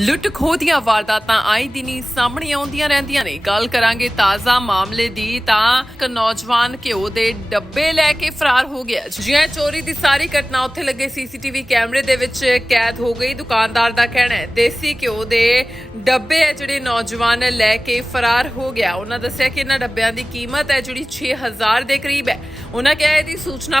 ਲੁੱਟ ਖੋਹ ਦੀਆਂ ਵਾਰਦਾਤਾਂ ਆਈ ਦਿਨੀ ਸਾਹਮਣੇ ਆਉਂਦੀਆਂ ਰਹਿੰਦੀਆਂ ਨੇ। ਗੱਲ ਕਰਾਂਗੇ ਤਾਜ਼ਾ ਮਾਮਲੇ ਦੀ ਤਾਂ ਇੱਕ ਨੌਜਵਾਨ ਘਿਓ ਦੇ ਡੱਬੇ ਲੈ ਕੇ ਫਰਾਰ ਹੋ ਗਿਆ। ਜਿਵੇਂ ਚੋਰੀ ਦੀ ਸਾਰੀ ਘਟਨਾ ਉੱਥੇ ਲੱਗੇ ਸੀਸੀਟੀਵੀ ਕੈਮਰੇ ਦੇ ਵਿੱਚ ਕੈਦ ਹੋ ਗਈ। ਦੁਕਾਨਦਾਰ ਦਾ ਕਹਿਣਾ ਹੈ, ਦੇਸੀ ਘਿਓ ਦੇ ਡੱਬੇ ਹੈ ਜਿਹੜੇ ਨੌਜਵਾਨ ਲੈ ਕੇ ਫਰਾਰ ਹੋ ਗਿਆ। ਉਹਨਾਂ ਦੱਸਿਆ ਕਿ ਇਹਨਾਂ ਡੱਬਿਆਂ ਦੀ ਕੀਮਤ ਹੈ ਜਿਹੜੀ 6000 ਦੇ ਕਰੀਬ ਹੈ। ਉਹਨਾਂ ਕਿਹਾ ਇਹਦੀ ਸੂਚਨਾ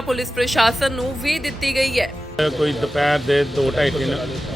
ਪੁਲਿਸ ਪ੍ਰਸ਼ਾਸਨ ਨੂੰ ਵੀ ਦਿੱਤੀ ਗਈ ਹੈ। ਕੋਈ ਦੁਪਹਿਰ ਦੇ 2:30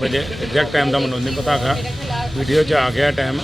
ਵਜੇ ਐਗਜ਼ੈਕਟ ਟਾਈਮ ਦਾ ਮੈਨੂੰ ਨਹੀਂ ਪਤਾ ਹੈਗਾ। ਵੀਡੀਓ 'ਚ ਆ ਗਿਆ ਟਾਈਮ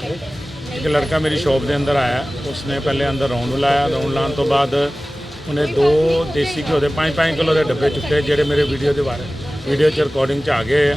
ਇੱਕ ਲੜਕਾ ਮੇਰੀ ਸ਼ਾਪ ਦੇ ਅੰਦਰ ਆਇਆ। ਉਸਨੇ ਪਹਿਲੇ ਅੰਦਰ ਰਾਉਂਡ ਲਾਇਆ। ਰਾਉਂਡ ਲਾਉਣ ਤੋਂ ਬਾਅਦ ਉਹਨੇ ਦੋ ਦੇਸੀ ਘਿਓ ਦੇ 5-5 ਕਿਲੋ ਦੇ ਡੱਬੇ ਚੁੱਕੇ ਜਿਹੜੇ ਮੇਰੇ ਵੀਡੀਓ ਦੇ ਬਾਰੇ। ਵੀਡੀਓ 'ਚ ਰਿਕਾਰਡਿੰਗ 'ਚ ਆ ਗਏ ਆ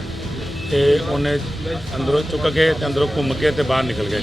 ਤੇ ਉਹਨੇ ਅੰਦਰੋਂ ਚੁੱਕ ਕੇ ਤੇ ਅੰਦਰੋਂ ਘੁੰਮ ਕੇ ਤੇ ਬਾਹਰ ਨਿਕਲ ਗਿਆ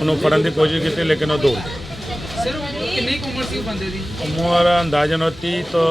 ਉਹਨੂੰ ਫੜਨ ਦੀ ਕੋਸ਼ਿਸ਼ ਕੀਤੀ ਲੇਕਿਨ ਉਹ ਦੌੜ ਗਿਆ ਸਰ ਕਿੰਨੀ ਉਮਰ ਸੀ ਬੰਦੇ ਦੀ? ਉਮਰ ਅੰਦਾਜ਼ਨ ਉਹ 30 ਤੋਂ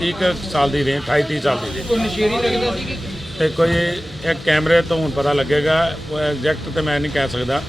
30 ਕੁ ਸਾਲ ਦੀ ਰੇਂਜ 28 30 ਸਾਲ ਦੀ ਰੇਂਜ। ਕੋਈ ਨਸ਼ੇੜੀ ਲੱਗਦਾ ਸੀ ਕਿ? ਤੇ ਕੋਈ ਇੱਕ ਕੈਮਰੇ ਤੋਂ ਹੁਣ ਪਤਾ ਲੱਗੇਗਾ ਉਹ ਐਗਜ਼ੈਕਟ ਤੇ ਮੈਂ ਨਹੀਂ ਕਹਿ ਸਕਦਾ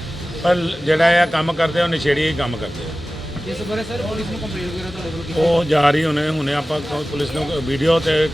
ਪਰ ਜਿਹੜਾ ਇਹ ਕੰਮ ਕਰਦੇ ਆ, ਉਹ ਨਸ਼ੇੜੀ ਹੀ ਕੰਮ ਕਰਦੇ ਆ। ਇਸ ਬਾਰੇ ਸਰ ਪੁਲਿਸ ਨੂੰ ਕੰਪਲੇਂਟ ਵਗੈਰਾ ਤੁਹਾਡੇ ਕੀਤੀ? ਉਹ ਜਾ ਰਹੀ ਹੁਣੇ ਹੁਣੇ ਆਪਾਂ ਕ- ਪੁਲਿਸ ਨੂੰ ਵੀਡੀਓ ਤੇ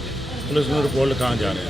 ਪੁਲਿਸ ਨੂੰ ਰਿਪੋਰਟ ਲਿਖਾਉਣ ਜਾ ਰਹੇ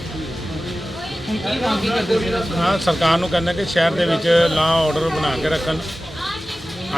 ਹੁਣ ਕੀ ਮੰਗ ਕੀ ਕਰਦੇ ਸੀ? ਹਾਂ ਹਾਂ ਸਰਕਾਰ ਨੂੰ ਕਹਿੰਦਾ ਕਿ ਸ਼ਹਿਰ ਦੇ ਵਿੱਚ ਲਾ ਆਰਡਰ ਬਣਾ ਕੇ ਰੱਖਣ।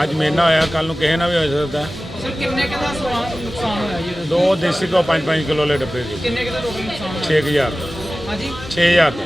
ਅੱਜ ਮੇਨਾ ਹੋਇਆ ਕੱਲ ਨੂੰ ਕਿਸੇ ਨਾਲ ਵੀ ਹੋ ਸਕਦਾ। ਹੈ। ਸਰ ਕਿੰਨੇ ਕੁ ਦਾ ਸਵਾਨ ਨੁਕਸਾਨ ਹੋਇਆ ਜੀ ਇਹਦਾ? ਦੋ ਦੇਸੀ ਕੋ 5-5 ਕਿਲੋ ਦੇ ਡੱਬੇ ਜੀ ਕਿੰਨੇ ਕੁ ਦਾ ਟੋਟਲ ਨੁਕਸਾਨ ਹੋਇਆ? 6000 ਦਾ ਹਾਂਜੀ। 6000 ਦਾ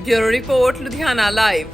ਬਿਊਰੋ ਰਿਪੋਰਟ ਲੁਧਿਆਣਾ ਲਾਈਵ।